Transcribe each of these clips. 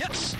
Yes!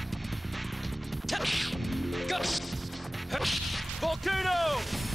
Volcano!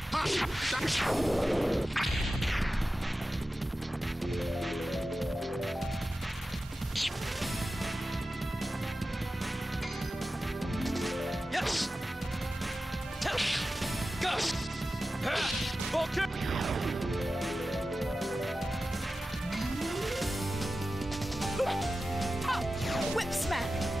Whip smack!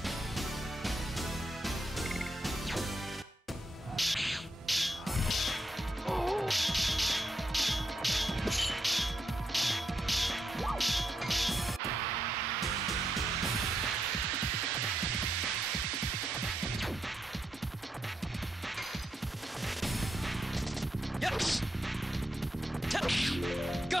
Go!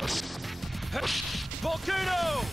Volcano!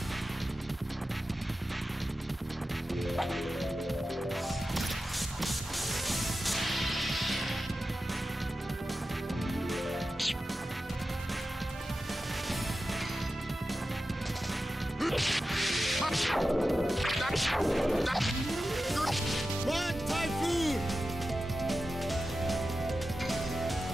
That's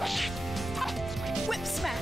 Whip smack!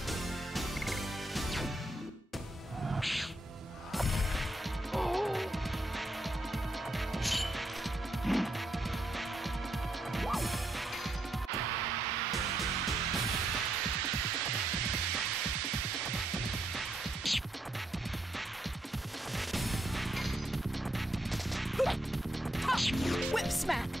Whip smack!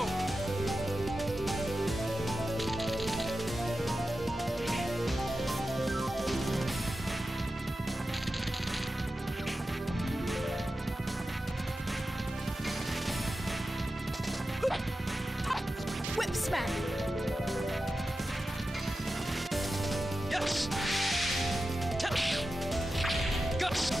Guts.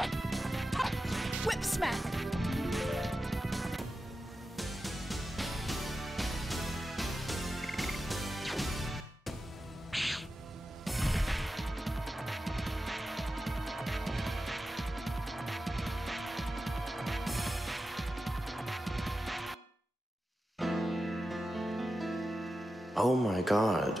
Oh my god.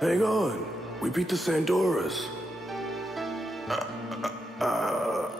Hang on. We beat the Sandoras. Uh, uh, uh,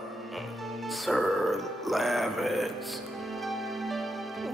Sir Lavitz.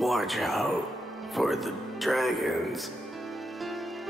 Watch out for the dragon's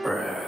breath.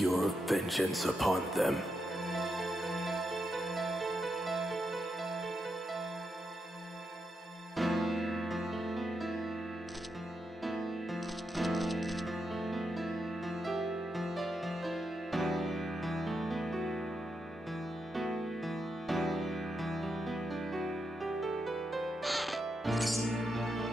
Your vengeance upon them.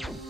you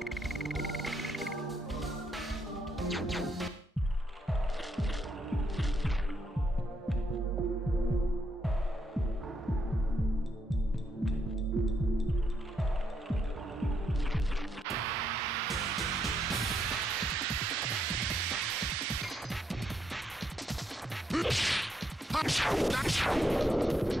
Whip smack. Whip smack.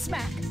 smack.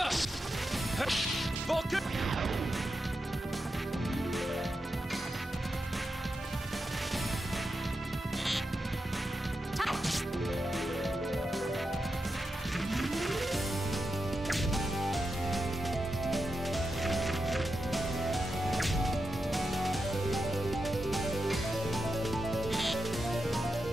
Gus. Vulcan.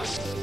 Gus.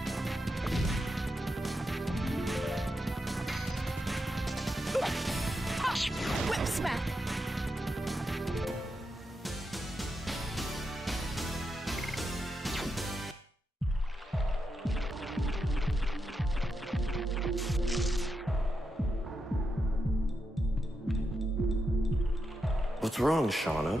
What's wrong, Shana?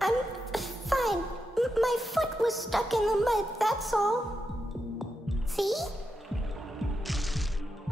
I'm fine. My foot was stuck in the mud, that's all. See?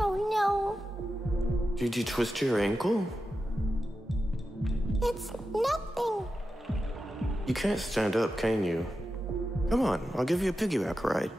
Oh no. Did you twist your ankle? It's nothing. You can't stand up, can you? Come on, I'll give you a piggyback ride.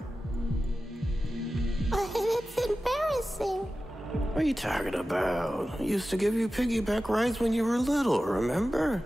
You talking about? I used to give you piggyback rides when you were little, remember?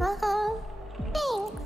Uh huh. Thanks.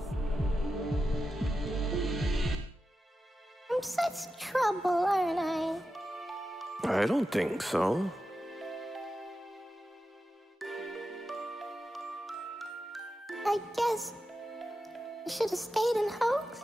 I'm such trouble, aren't I? I don't think so. I guess I should have stayed in Hoax.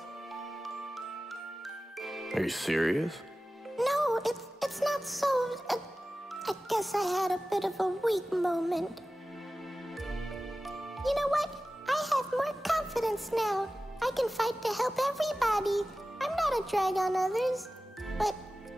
Are you serious? Not so. I guess I had a bit of a weak moment. You know what? I have more confidence now. I can fight to help everybody. I'm not a drag on others, but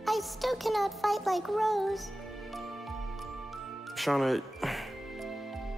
I still cannot fight like Rose. Shana,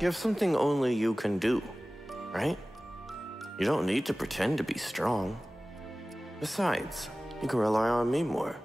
you have something only you can do, right? You don't need to pretend to be strong. Besides, you can rely on me more,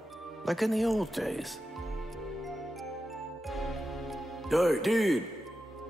like in the old days. Hey, dude.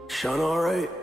Shana alright? I'm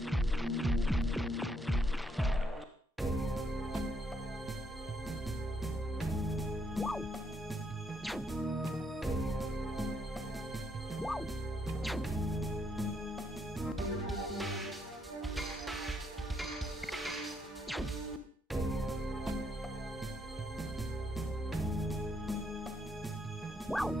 Wow.